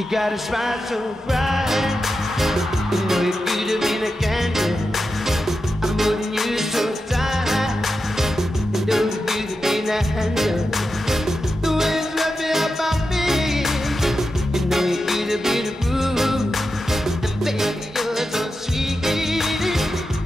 You got a smile so bright. You know you could have been a candle. I'm holding you so tight. You know you're could be a handle. The way you wrap me up my me, You know you could have been a groove. And baby, you're so sweet.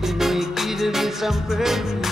You know you could have been some perfume.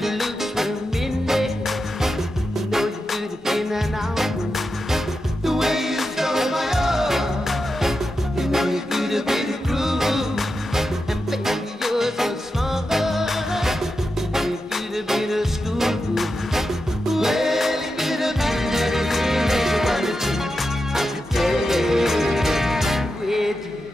the do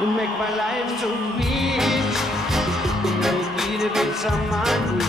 You make my life so rich. You eat a bit of money,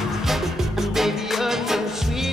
and baby, you're so sweet.